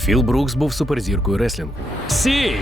Філ Брукс був суперзіркою реслінгу. Сі!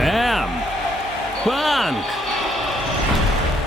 Ем! Панк!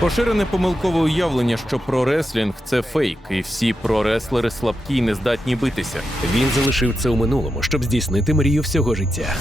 Поширене помилкове уявлення, що прореслінг це фейк, і всі прореслери слабкі й не здатні битися. Він залишив це у минулому, щоб здійснити мрію всього життя.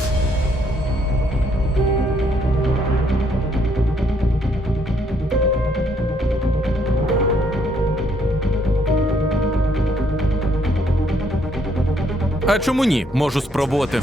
А чому ні? Можу спробувати.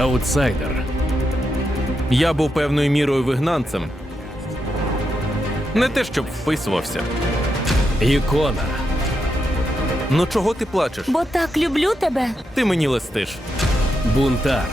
Аутсайдер. Я був певною мірою вигнанцем. Не те, щоб вписувався. Ікона. Ну чого ти плачеш? Бо так люблю тебе. Ти мені листиш. Бунтар.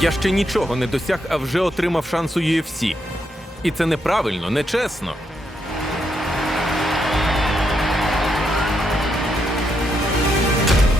Я ще нічого не досяг, а вже отримав шанс у UFC. І це неправильно, нечесно.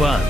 Панк.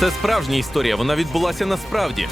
Це справжня історія, вона відбулася насправді.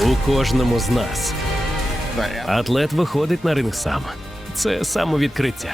У кожному з нас. Атлет виходить на ринг сам. Це самовідкриття.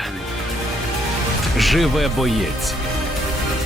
Живе боєць.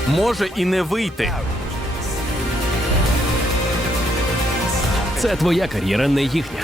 Може і не вийти. Це твоя кар'єра, не їхня.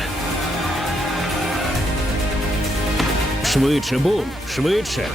Швидше, бум! Швидше!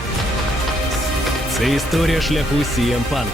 Це історія шляху CM Панка.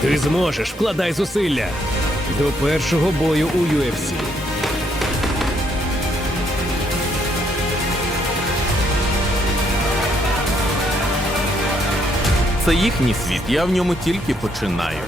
Ти зможеш, вкладай зусилля до першого бою у UFC. Це їхній світ, я в ньому тільки починаю.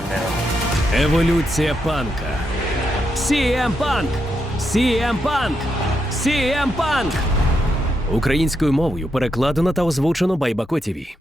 Еволюція панка. CM Punk! CM Punk! CM Punk! Українською мовою перекладено та озвучено Байбако ТІВІ.